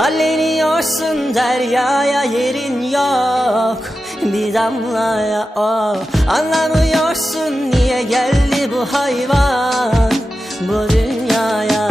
Halleniyorsun deryaya yerin yok Bir damlaya o. Anlamıyorsun niye geldi bu hayvan Bu dünyaya.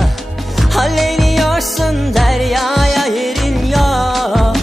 Halleniyorsun deryaya yerin yok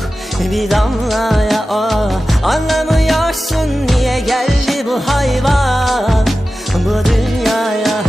Bir damlaya o. Anlamıyorsun niye geldi bu hayvan Bu dünyaya.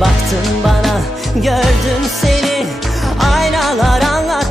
Baktın bana gördüm seni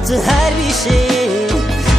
anlattı her bir şeyi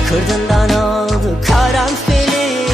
Kırdın da ne oldu karanfili.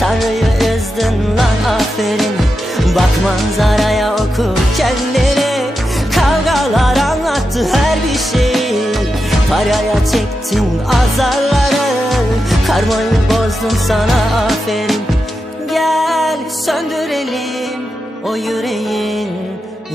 Tanrı'yı üzdün lan aferin. Bak manzaraya oku kendini. Kavgalar anlattı her bir şeyi. Paraya çektin azarları. Karmayı bozdun sana aferin. Gel söndürelim o yüreğin.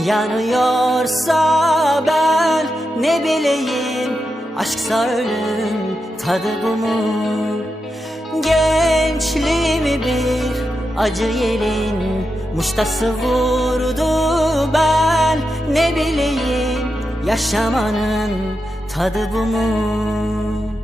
Yanıyorsa ben ne bileyim Aşksa ölüm tadı bu mu? Gençliğimi bir acı yelin Muştası vurdu. Ben ne bileyim Yaşamanın tadı bu mu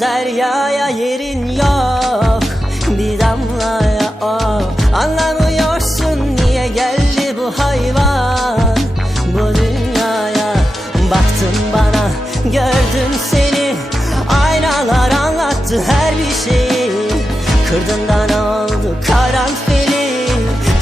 deryaya yerin yok. Bir damlaya o. Anlamıyorsun niye geldi bu hayvan? Bu dünyaya Baktın bana gördüm seni. Aynalar anlattı her bir şeyi. Kırdın da ne oldu karanfili?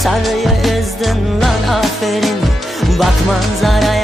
Tanrı'yı üzdün lan aferin. Bak manzaraya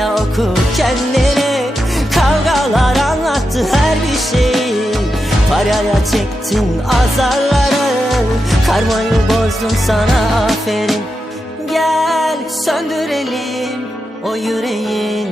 çektin azarları Karmayı bozdum sana aferin. Gel söndürelim o yüreğin.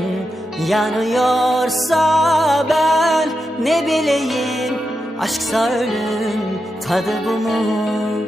Yanıyorsa ben ne bileyim. Aşksa ölüm tadı bu mu?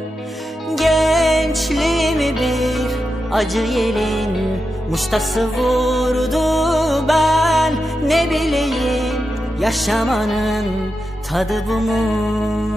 Gençliğimi bir acı yelin. Muştası vurdu ben ne bileyim. Yaşamanın tadı bu mu